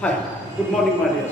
Hi, good morning my dear.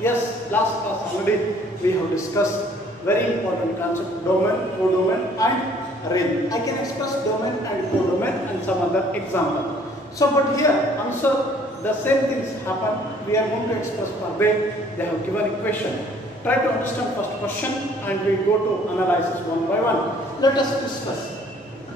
Yes, last class already we have discussed very important concept domain, codomain and range. I can express domain and codomain and some other example. So but here also the same things happen. We are going to express per way. They have given equation. Try to understand first question and we go to analysis one by one. Let us discuss.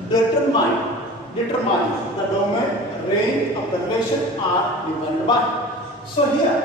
Determine determine the domain range of the relation are divided by. So here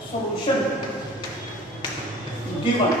solution given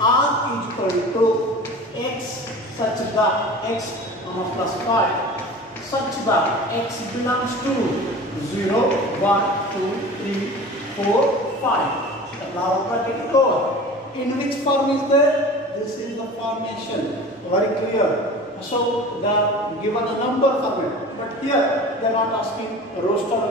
r is equal to x such that x plus 5 such that x belongs to 0, 1, 2, 3, 4, 5. The now bracket over. In which form is there? This is the formation. Very clear. So the given a number format. But here they are not asking roster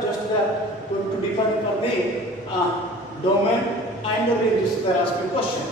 just going to define for the uh, domain and the ranges they are asking question.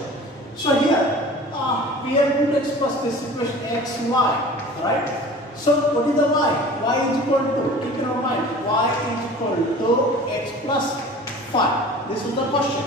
So here uh, we are going to express this equation x, y, right? So what is the y? y is equal to, keep in our mind, y is equal to x plus 5. This is the question.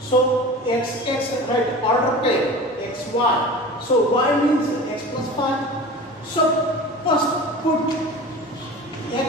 So x, x, right, order pair, x, y. So y means x plus 5. So first put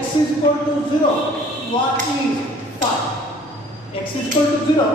x is equal to 0, y is 5. x is equal to 0,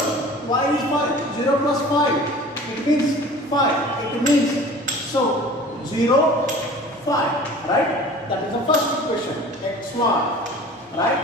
y is 5. 0 plus 5, it means 5. It means, so 0, 5, right? That is the first equation, xy, right?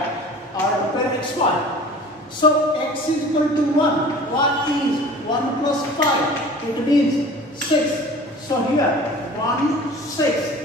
Or pair xy. So x is equal to 1. What is 1 plus 5? It means 6. So here 1, 6.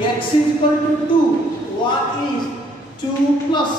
x is equal to 2. What is 2 plus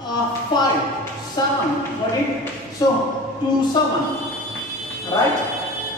uh, 5? 7. Got it? So 2, 7. Right?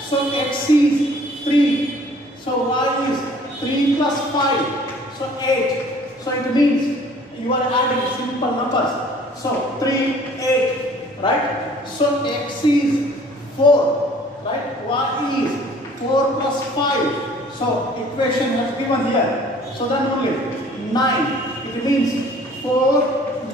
So x is 3. So y is 3 plus 5. So 8. So it means you are adding simple numbers. So 3, 8. Right? So x is 4. Right? Y is 4 plus 5. So equation has given here. So then only 9. It means 4,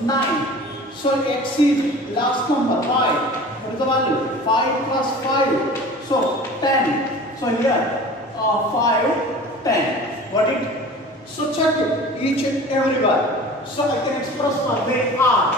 9. So x is last number 5. What is the value? 5 plus 5. So 10. So here uh, 5, 10. Got it? So check it. Each and every one. So I can express what they are.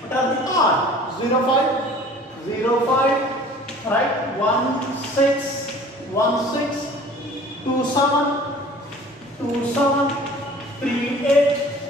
What are the R? 0, 5, 0, 5, right? 1, 6, 1, 6, 2, 7, 2, 7, 3, 8.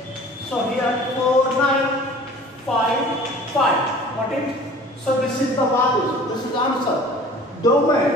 So here 4, 9, 5, 5. Got it? So this is the value. This is the answer. Domain.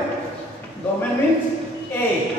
Domain means A.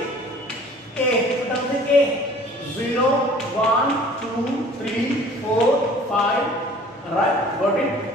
A. What are the A? 0, 1, 2, 3, 4, 5. Right? Got it?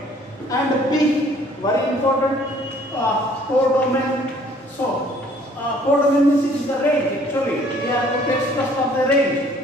And B. Very important. Uh, domain. So, uh, domain. means is the range. Actually, we are to express of the range.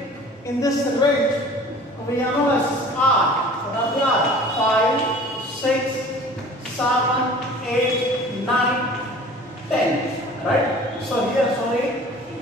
In this range, we analyze R. Are the R? 5, 6, 7, 8, 9, 10. Right? So here, sorry,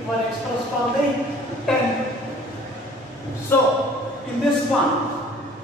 one will express for the 10. So, in this one,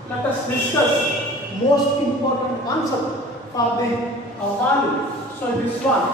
let us discuss most important concept for the uh, value. So, this one,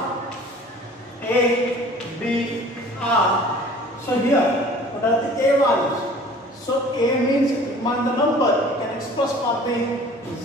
A, B, R. So, here, what are the A values? So, A means man the number, you can express for the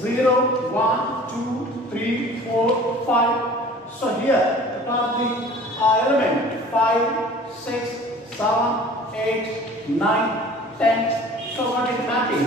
0, 1, 2, 3, 4, 5. So, here, are the element 5, 6, 7, 8, 9, 10. So what is mapping?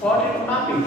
What is mapping?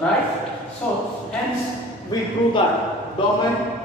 Right? So hence we prove that domain,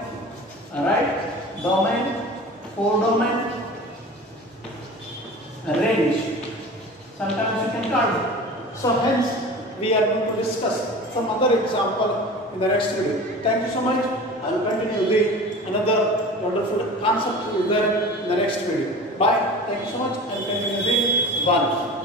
right? Domain, codomain, range. Sometimes you can it. So hence we are going to discuss some other example in the next video. Thank you so much. I will continue the another wonderful concept there in the next video. Bye. Thank you so much. and continue the values.